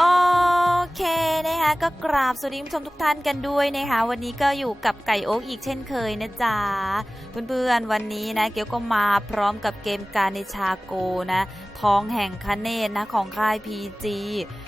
โอเคนะคะก็กราบสวัสดีผู้ชมทุกท่านกันด้วยนะคะวันนี้ก็อยู่กับไก่โอ๊กอีกเช่นเคยนะจ๊ะเพื่อนๆวันนี้นะเกียวก็มาพร้อมกับเกมการในชาโกนะทองแห่งคเนตนะของค่าย PG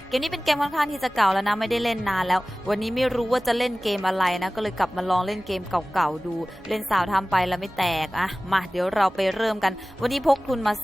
เกมนี้เป็นเกมค่อนข้างที่จะเก่าแล้วนะไม่ได้เล่นนานแล้ว วันนี้ไม่รู้ว่าจะเล่นเกมอะไรนะก็เลยกลับมาลองเล่นเกมเก่าๆดู เล่นสาวทำไปแล้วไม่แตกอะมาเดี๋ยวเราไปเริ่มกัน วันนี้พกทุนมา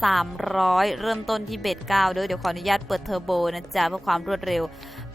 300 เริ่มต้นที่เบ็ดเก้าเด้อเดี๋ยวขออนุญาตเปิดเทอร์โบนะจ๊ะเพื่อความรวดเร็ว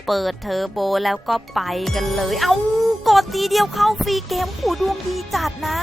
เปิดเทอร์โบแล้วก็ไปกันเลย เอากดทีเดียวเข้าฟรีเกมโอ้ดวงดีจัดนะ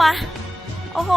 มาโอ้โห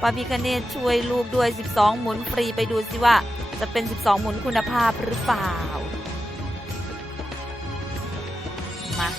ปาบิคเนตช่วยลูกด้วย 12 หมุนฟรีไปดูสิว่า จะเป็น 12 หมุนคุณภาพหรือเปล่า มา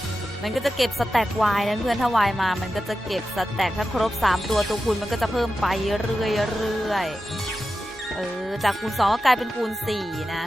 มันก็จะเก็บสแต็กวายนะเพื่อนถ้าวายมา มันก็จะเก็บสแต็กถ้าครบ 3 ตัวตัวคูณมันก็จะเพิ่มไปเรื่อยๆ เออ จากคูณ 2 ก็กลายเป็นคูณ 4 นะ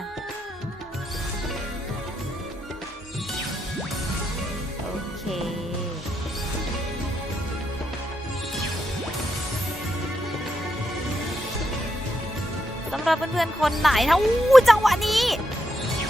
ำหรับเพื่อนๆคนไหนนะอู้จังหวะนี้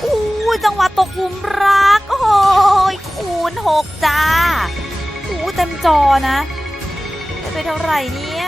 อู้จังหวะตกหลุมรัก โอ้โหคูณหกจ้าอู้เต็มจอนะได้ไปเท่าไหร่เนี่ย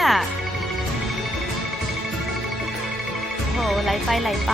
โอ้ไหลไปไหลไป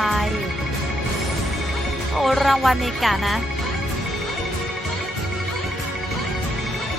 โอ้รางวัลเมกานะ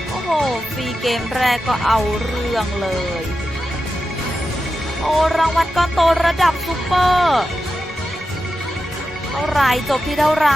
โอ้โหฟรีเกมแรกก็เอาเรื่องเลย โอ้รางวัลก้อนโตระดับซูเปอร์เท่าไรจบที่เท่าไร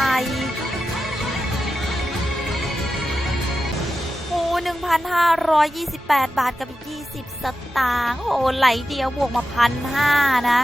โอ้หนึ่งพันห้าร้อยยี่สิบแปดบาทกับอีกยี่สิบสตางค์โอ้ไหลเดียวบวกมาพันห้านะ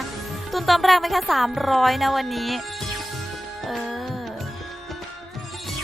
ตุนตอนแรกไม่แค่สามร้อยนะวันนี้ เออ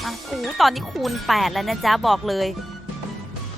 มังคูตอนนี้คูณแปดแล้วนะจ๊ะ บอกเลย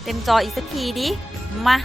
เต็มจออีกสักทีดิ มา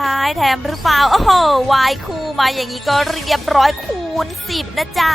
ท้ายแถมหรือเปล่า โอ้โห วายคู่มาอย่างนี้ก็เรียบร้อยคูณสิบนะจ๊ะ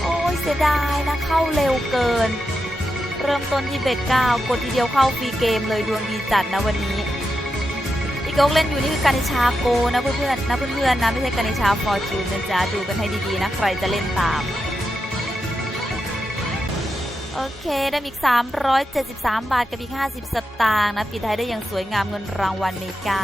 โอ้ยเสียดายนะเข้าเร็วเกิน เริ่มต้นที่เบ็ดเก้ากดทีเดียวเข้าฟรีเกมเลยดวงดีจัดนะวันนี้ที่ก๊กเล่นอยู่นี่คือการนิชาโกนะเพื่อนๆนะเพื่อนๆนะไม่ใช่การนิชาฟอร์จูนนะจ๊ะดูกันให้ดีๆนะใครจะเล่นตาม โอเค ได้อีก 373 บาทกับอีก 50 สตางค์นะปิดท้ายได้อย่างสวยงามเงินรางวัลเมกา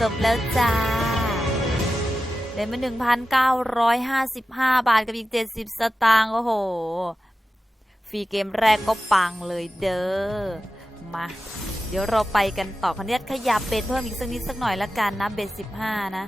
จบแล้วจ้าได้มา1,955 บาทกับอีก 70 สตางค์โอ้โห ฟรีเกมแรกก็ปังเลยเด้อ มา เดี๋ยวเราไปกันต่อขออนุญาตขยับเบ็ดเพิ่มอีกสักนิดสักหน่อยละกันนะ เบ็ด15 นะ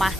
มา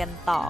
กันต่อ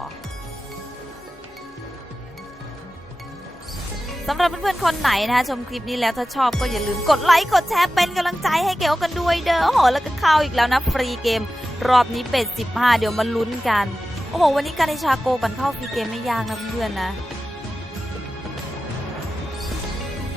สำหรับเพื่อนๆ คนไหนนะคะชมคลิปนี้แล้วถ้าชอบก็อย่าลืมกดไลค์กดแชร์เป็นกำลังใจให้เก๋กันด้วยเด้อโอ้โหแล้วก็เข้าอีกแล้วนะฟรีเกม รอบนี้เป็ด 15 เดี๋ยวมาลุ้นกัน โอ้โห วันนี้การในชาโกกันเข้าฟรีเกมไม่ยากนะเพื่อนๆนะ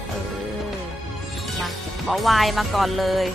เออมาขอวายมาก่อนเลย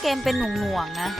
เกมเป็นหน่วงๆนะ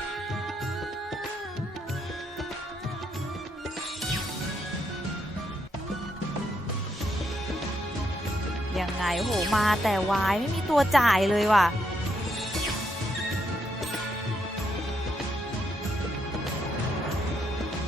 ยังไงโอ้โหมาแต่วายไม่มีตัวจ่ายเลยว่ะ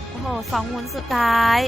โอ้โหสองหมุนสุดท้าย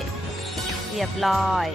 เรียบร้อย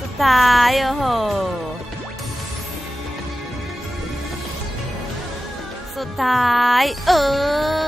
สุดท้าย โอ้โห ดท้าย เอ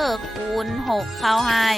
อ คูณหกเข้าให้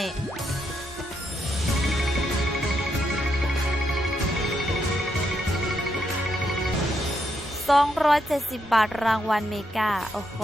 270บาทรางวัลเมกา โอ้โห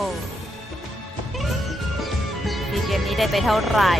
ปีเกมนี้ได้ไปเท่าไหร่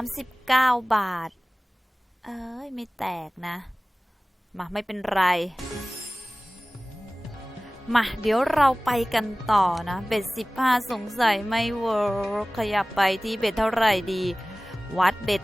339บาท เอ้ย ไม่แตกนะ มาไม่เป็นไร มาเดี๋ยวเราไปกันต่อนะ เบ็ด15สงสัยไม่เวิร์กขยับไปที่เบ็ดเท่าไหร่ดี วัดเบ็ด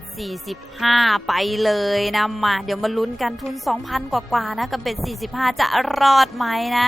45ไปเลยนะมา เดี๋ยวมาลุ้นกันทุน2,000กว่าๆนะกับเบ็ด45จะรอดไหมนะ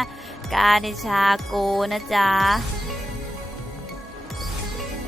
กาเนชาโกนะจ๊ะ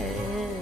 ออ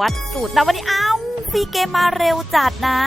วัดสูตรนะวันนี้อ้าฟรีเกมมาเร็วจัดนะ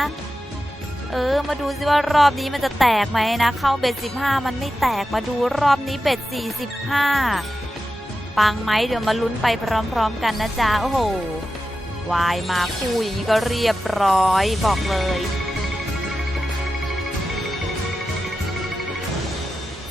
เออ มาดูสิว่ารอบนี้มันจะแตกไหมนะ เข้าเบ็ด15 มันไม่แตกมาดูรอบนี้เบ็ด45 ปังไหมเดี๋ยวมาลุ้นไปพร้อมๆกันนะจ๊ะโอ้โหวายมาคู่อย่างนี้ก็เรียบร้อยบอกเลย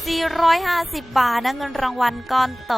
450 บาทนะเงินรางวัลก้อนโต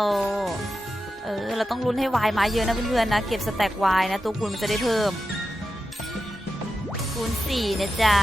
เออ เราต้องลุ้นให้วายมาเยอะนะเพื่อนๆนะ เก็บสแต็กวายนะ ตัวคูณมันจะได้เพิ่ม คูณ4นะจ๊ะ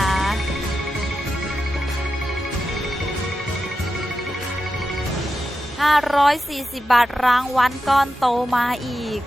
540บบาทรางวัลก้อนโตมาอีก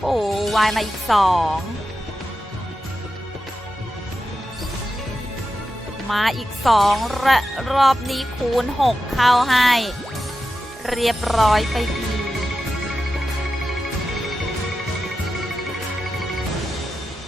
โอ้วายมาอีกสองมาอีกสองละรอบนี้คูณ6เข้าให้ เรียบร้อยไปอีก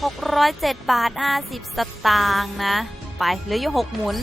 607 บาท 50 สตางค์นะ ไปเหลืออยู่ 6 หมุน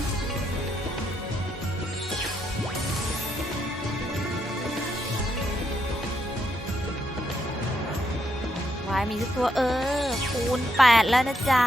วายมีทุกตัวเออ คูณ 8 แล้วนะจ๊ะ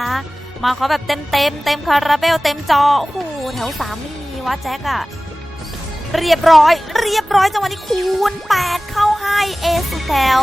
มาขอแบบเต็มเต็มเต็มคาราเบลเต็มจอ โอ้โห แถว 3 ไม่มีวะแจ็คอะเรียบร้อย เรียบร้อยจังหวะนี้คูณ 8 เข้าให้เอสุดแถว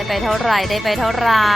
ได้ไปเท่าไหร่ได้ไปเท่าไหร่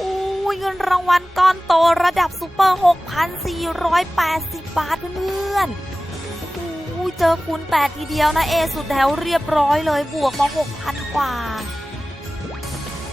อุ้ยเงินรางวัลก้อนโตระดับซูเปอร์ 6,480 บาทเพื่อนๆอุ้ยเจอคูณ8ทีเดียวนะเอสุดแถวเรียบร้อยเลยบวกมา 6,000 กว่า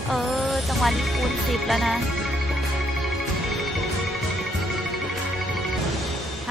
เออ จังหวะนี้คูณ 10 แล้วนะ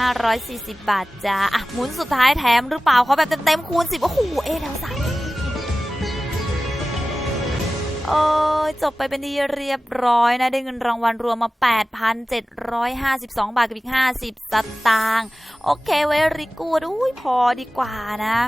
540 บาทจ้าอะหมุนสุดท้ายแถมหรือเปล่าเขาแบบเต็มๆคูณ10โอ้โหเอ๊แถวสามเออจบไปเป็นที่เรียบร้อยนะ ได้เงินรางวัลรวมมา 8,752 บาทกับอีก 50 สตางค์โอเคเวริกูดอุ้ยพอดีกว่านะ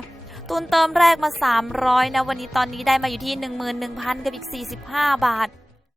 ตุนเติมแรกมา 300 นะ วันนี้ตอนนี้ได้มาอยู่ที่ 11,000 กับอีก 45 บาท